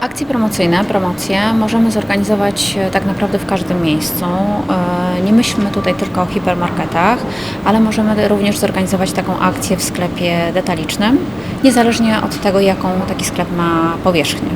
Akcje promocyjne, promocje możemy zorganizować e, tak naprawdę w każdym miejscu. E, Nie myślmy tutaj tylko o hipermarketach, ale możemy również zorganizować taką akcję w sklepie detalicznym, niezależnie od tego, jaką taki sklep ma powierzchnię.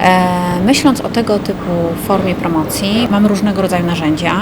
E, Myśląc o tego typu formie promocji, mamy różnego rodzaju narzędzia.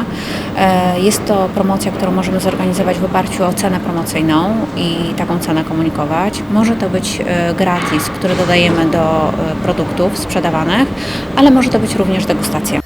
E, Jest to promocja, którą możemy zorganizować w oparciu o cenę promocyjną i taką cenę komunikować. Może to być e, gratis, który dodajemy do produktów sprzedawanych, ale może to być również degustacja.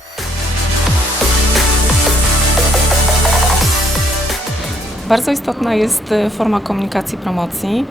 Bardzo istotna jest forma komunikacji promocji.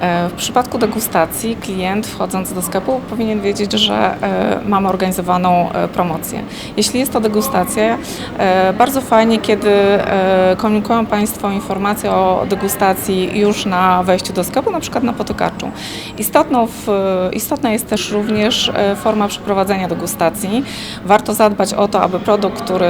E, W przypadku degustacji klient wchodząc do sklepu powinien wiedzieć, że e, mamy organizowaną e, promocję. Jeśli jest to degustacja, bardzo fajnie, kiedy komunikują Państwo informacje o degustacji już na wejściu do sklepu, na przykład na potykaczu. Istotną w, istotna jest też również forma przeprowadzenia degustacji. Warto zadbać o to, aby produkt, który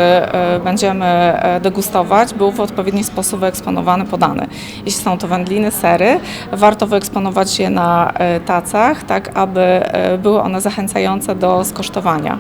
będziemy degustować, był w odpowiedni sposób wyeksponowany, podany. Jeśli są to wędliny, sery, warto wyeksponować je na e, tacach, tak aby e, były one zachęcające do skosztowania.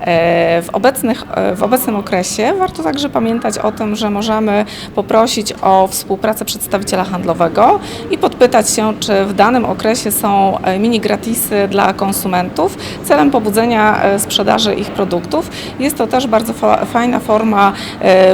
E, W, obecnych, w obecnym okresie warto także pamiętać o tym, że możemy poprosić o współpracę przedstawiciela handlowego i podpytać się, czy w danym okresie są mini gratisy dla konsumentów celem pobudzenia sprzedaży ich produktów. Jest to też bardzo fa- fajna forma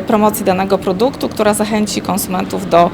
promocji danego produktu, która zachęci konsumentów do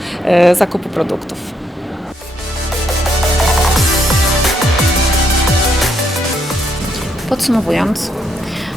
zakupu produktów. Podsumowując,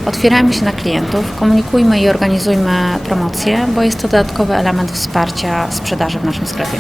otwierajmy się na klientów, komunikujmy i organizujmy promocje, bo jest to dodatkowy element wsparcia sprzedaży w naszym sklepie.